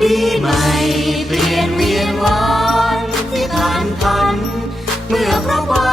ปีใหม่เปลี่ยนเวียนวอนที่ผ่านพัน เมื่อพระบา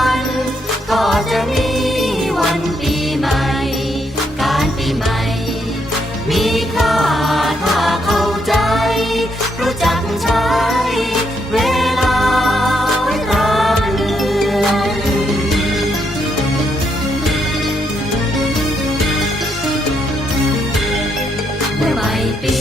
ปี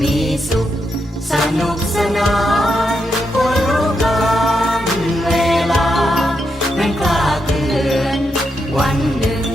มีสุขสนุกสนานควรรู้กันเวลาไม่กล้าเกลื่อนวันหนึ่ง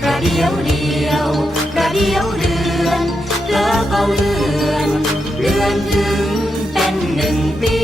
ประเดียวเดียวประเดียวเดือนเลิกก็เลื่อนเดือนถึงเป็นหนึ่งปี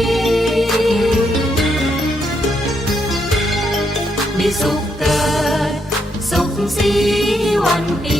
มีสุขเกิด สุขสีวันปี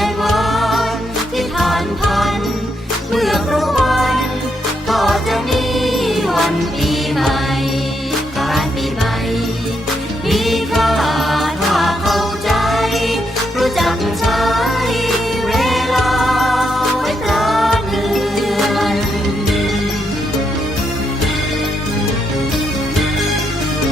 ยนเวียนวันที่ผ่านพัน เมื่อครบวัน ก็จะมีวันปีใหม่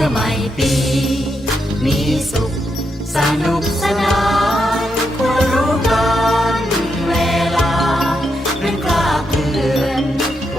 มื่อใหม่ปี มีสุขสนุกสนานควรรู้กันเวลาเป็นกล้าเพื่อน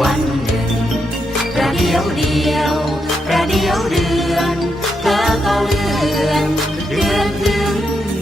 วันหนึ่งประเดียวเดียวประเดียวเดือนเธอก็เลื่อนเดือนถึง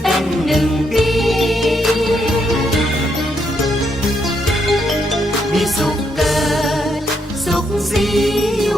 เป็นหนึ่งปีมีสุขเกิดสุขสี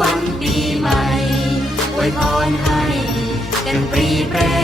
วันปีใหม่ วยพรให้ กันปรีเปร